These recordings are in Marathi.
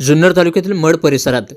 जुन्नर तालुक्यातील मड परिसरात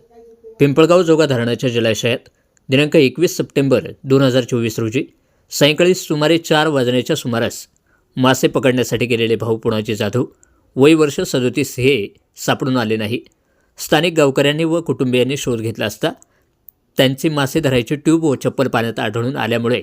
पिंपळगाव जोगा धरणाच्या जलाशयात दिनांक एकवीस सप्टेंबर दोन हजार चोवीस रोजी सायंकाळी सुमारे चार वाजण्याच्या सुमारास मासे पकडण्यासाठी गेलेले भाऊ पुणाजी जाधव वय वर्ष सदोतीस हे सापडून आले नाही. स्थानिक गावकऱ्यांनी व कुटुंबियांनी शोध घेतला असता त्यांचे मासे धरायची ट्यूब व चप्पल पाण्यात आढळून आल्यामुळे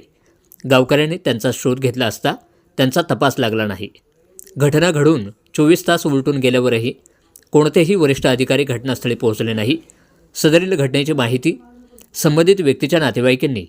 गावकऱ्यांनी त्यांचा शोध घेतला असता त्यांचा तपास लागला नाही. घटना घडून चोवीस तास उलटून गेल्यावरही कोणतेही वरिष्ठ अधिकारी घटनास्थळी पोहोचले नाही. सदरील घटनेची माहिती संबंधित व्यक्तीच्या नातेवाईकांनी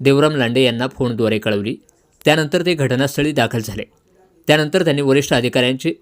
देवराम लांडे यांना फोनद्वारे कळवली. त्यानंतर ते घटनास्थळी दाखल झाले. त्यानंतर त्यांनी वरिष्ठ अधिकाऱ्यांशी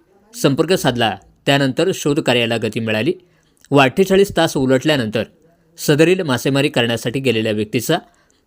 संपर्क साधला. त्यानंतर शोध कार्याला गती मिळाली. व अठ्ठेचाळीस तास उलटल्यानंतर सदरील मासेमारी करण्यासाठी गेलेल्या व्यक्तीचा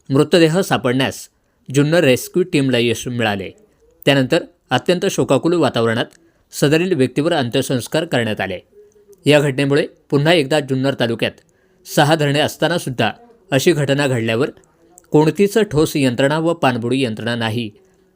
मृतदेह सापडण्यास जुन्नर रेस्क्यू टीमला यश मिळाले. त्यानंतर अत्यंत शोकाकुल वातावरणात सदरील व्यक्तीवर अंत्यसंस्कार करण्यात आले. या घटनेमुळे पुन्हा एकदा जुन्नर तालुक्यात सहा धरणे असतानासुद्धा अशी घटना घडल्यावर कोणतीच ठोस यंत्रणा व पाणबुडी यंत्रणा नाही.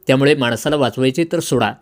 त्यामुळे माणसाला वाचवायची तर सोडा.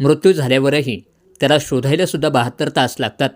मृत्यू झाल्यावरही त्याला शोधायलासुद्धा बहात्तर तास लागतात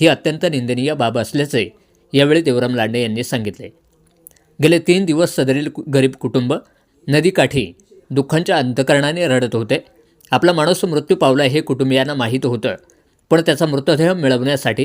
ही अत्यंत निंदनीय बाब असल्याचे यावेळी देवराम लांडे यांनी सांगितले. गेले तीन दिवस सदरील कु- गरीब कुटुंब नदीकाठी दुःखांच्या अंतकरणाने रडत होते. आपला माणूस मृत्यू पावला हे कुटुंबियांना माहीत होतं. पण त्याचा मृतदेह मिळवण्यासाठी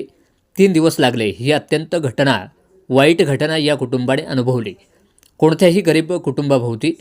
तीन दिवस लागले. ही अत्यंत घटना वाईट घटना या कुटुंबाने अनुभवली. कोणत्याही गरीब कुटुंबाभोवती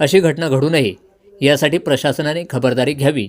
अशी घटना घडू नये यासाठी प्रशासनाने खबरदारी घ्यावी.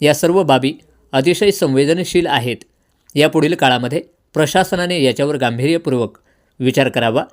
या सर्व बाबी अतिशय संवेदनशील आहेत. यापुढील काळामध्ये प्रशासनाने याच्यावर गांभीर्यपूर्वक विचार करावा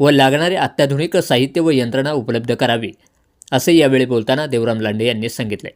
व लागणारे अत्याधुनिक साहित्य व यंत्रणा उपलब्ध करावी असे यावेळी बोलताना देवराम लांडे यांनी सांगितले.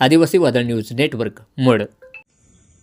आदिवासी वादळ न्यूज नेटवर्क मड.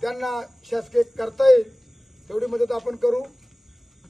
त्यांना शासकीय करता येईल तेवढी मदत आपण करू.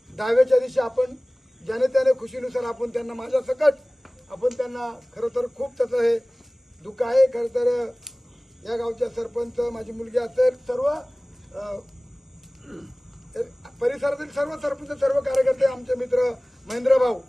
दहाव्याच्या दिवशी आपण ज्याने त्याने खुशीनुसार आपण त्यांना माझ्या सकट आपण त्यांना खरं तर खूप त्याचं हे दुःख आहे. खरं तर या गावच्या सरपंच माझी मुलगी असेल सर्व परिसरातील सर्व सरपंच सर्व कार्यकर्ते आमचे मित्र महेंद्र भाऊ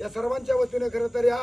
या सर्वांच्या वतीने खरं तर या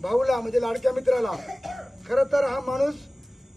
भाऊला म्हणजे लाडक्या मित्राला खरं तर हा माणूस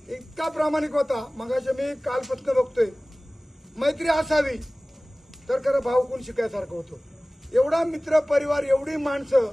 इतका प्रामाणिक होता. मगाशी मी कालपासून बघतोय. मैत्री असावी तर खरं भाऊ कोण शिकायसारखं होतो. एवढा मित्र परिवार एवढी माणसं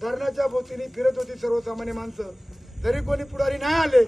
धरणाच्या भोवतीने फिरत होती सर्वसामान्य माणसं. जरी कोणी पुढारी नाही आले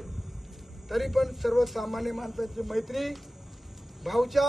तरी पण सर्वसामान्य माणसांची मैत्री भाऊच्या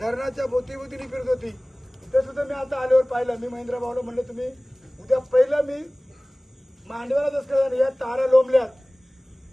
धरणाच्या भोवतीभोवतीने फिरत होती. इथे सुद्धा मी आता आल्यावर पाहिलं. मी महेंद्र भाऊला म्हणलं तुम्ही उद्या पहिलं मी मांडव्याला जसं या तारा लोंबल्यात.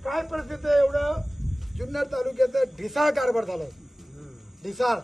काय परिस्थिती आहे एवढं? जुन्नर तालुक्याचा ढिसाळ कारभार झालाय ढिसाळ.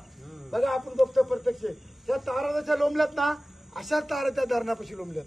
बघा आपण बघतो प्रत्यक्ष. या तारा लोंबल्यात ना अशा तारा त्या धरणापाशी लोंबल्यात.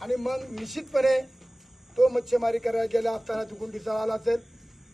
आणि मग निश्चितपणे तो मच्छीमारी करायला गेला असताना चुकून ढिसाळ आला असेल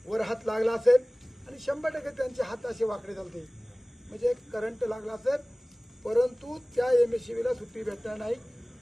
वर हात लागला असेल आणि शंभर टक्के त्यांचे हात असे वाकडे झालते. म्हणजे करंट लागला असेल परंतु त्या एम एस सी सुट्टी भेटणार नाही.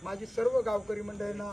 माझी सर्व गावकरी मंडळींना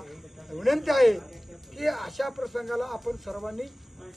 विनंती आहे की अशा प्रसंगाला आपण सर्वांनी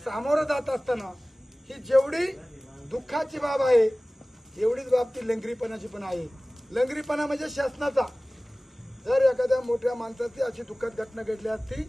सामोरं जात असताना ही जेवढी दुःखाची बाब आहे एवढीच बाब ती लंगरीपणाची पण आहे. लंगरीपणा म्हणजे शासनाचा. जर एखाद्या मोठ्या माणसाची अशी दुःखद घटना घडली असती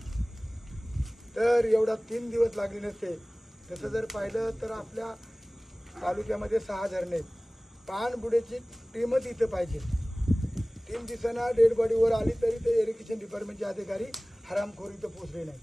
तर एवढा तीन दिवस लागले नसते. तसं जर पाहिलं तर आपल्या तालुक्यामध्ये सहा धरणे. पाणबुड्याची टीमच इथं पाहिजे. तीन दिवसांना डेड बॉडी वर आली तरी ते इरिगेशन डिपार्टमेंटचे अधिकारी हरामखोर इथं पोहोचले नाही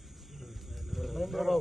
महेंद्र भाऊ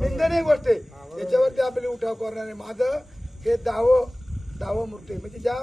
निंदनीय गोष्ट आहे. त्याच्यावरती आपल्याला उठाव करणार आहे माझं हे दहावं दहावं मूर्ती. म्हणजे ज्या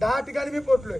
दहा ठिकाणी मी पोचलोय.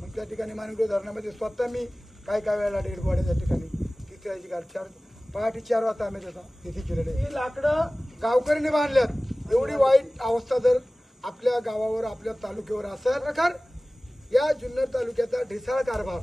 मग त्या ठिकाणी मानगडो धरणामध्ये स्वतः मी काय काय वेळेला डेड बॉडी त्या ठिकाणी तिथे गाडी चार पहाटे चार वाजता आम्ही त्याचा तिथे केलेले ही लाकडं गावकऱ्यांनी बांधल्यात. एवढी वाईट अवस्था जर आपल्या गावावर आपल्या तालुक्यावर असेल प्रकार या जुन्नर तालुक्याचा ढिसाळ कारभार.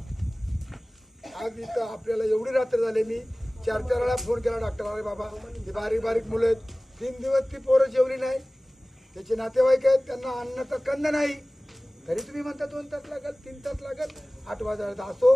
आज इथं आपल्याला एवढी रात्र झाली मी चार चार वेळा फोन केला डॉक्टर अरे बाबा ही बारीक बारीक मुलं आहेत. तीन दिवस ती पोरं जेवली नाही. त्याचे नातेवाईक आहेत त्यांना अन्नाचा कंद नाही. तरी तुम्ही म्हणता दोन तास लागेल तीन तास लागल आठ वाजायला असो.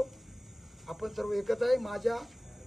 आपण सर्व एकच आहे माझ्या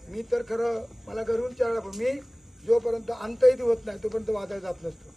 मी तर खरं मला घरून चार मी जोपर्यंत अंतही होत नाही तोपर्यंत वाजायला जात नसतो.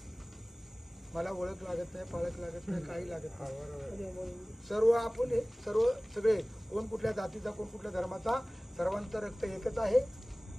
मला ओळख लागत नाही पाळख लागत नाही काही लागत नाही. सर्व आपण सर्व सगळे कोण कुठल्या जातीचा कोण कुठल्या धर्माचा सर्वांचं रक्त एकच आहे.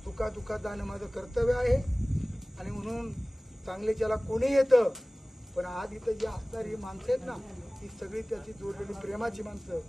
चुका चुका जाणं माझं कर्तव्य आहे. आणि म्हणून चांगले ज्याला कोणी येतं पण आज इथं जी असणारी माणसं आहेत ना ती सगळी त्याची जोडलेली प्रेमाची माणसं.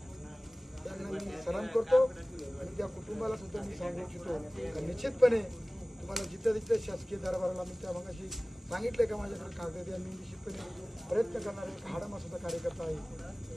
त्यांना मी सलाम करतो. आणि त्या कुटुंबाला सुद्धा मी सांगू इच्छितो. निश्चितपणे मला जिथं तिथं शासकीय दरबाराला मी त्या मगाशी सांगितलं का माझ्याकडे कागद आहे मी निश्चितपणे प्रयत्न करणारे एक हाडामा सुद्धा कार्यकर्ता आहे.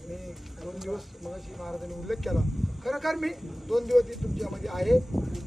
मी दोन दिवस मगाशी महाराजांनी उल्लेख केला. खरोखर मी दोन दिवस ती तुमच्यामध्ये आहे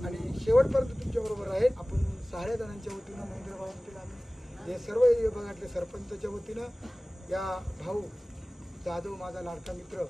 आणि शेवटपर्यंत तुमच्याबरोबर आहे. आपण साऱ्या जणांच्या वतीनं महेंद्र भावांतील आम्ही हे सर्व विभागातले सरपंचाच्या वतीनं या भाऊ जाधव माझा लाडका मित्र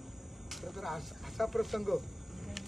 खरं तर असा प्रसंग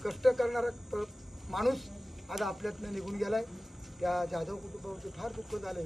कष्ट करणारा माणूस आज आपल्यातनं निघून गेला आहे त्या जाधव कुटुंबावरती फार दुःख झाले.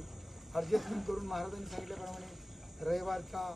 ॲडजस्टमेंट करून महाराजांनी सांगितल्याप्रमाणे रविवारचा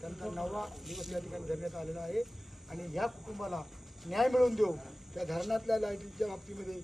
त्यांचा नववा दिवस या ठिकाणी धरण्यात आलेला आहे. आणि ह्या कुटुंबाला न्याय मिळवून देऊ त्या धरणातल्या लाईटीच्या बाबतीमध्ये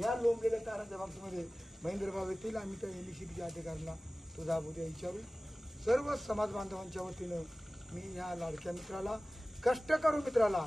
या लोंबलेल्या तारांच्या बाबतीमध्ये महेंद्र भाव येतील आम्ही त्या एम अधिकाऱ्यांना तो जाब उद्या विचारू सर्व समाज बांधवांच्या वतीनं मी या लाडक्या मित्राला कष्ट करू मित्राला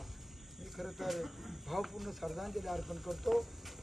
मी खरं तर भावपूर्ण श्रद्धांजली अर्पण करतो.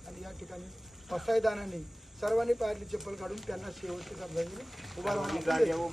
आणि या ठिकाणी पसायदानाने सर्वांनी पायातली चप्पल काढून त्यांना शेवटची श्रद्धांजली उभा राहून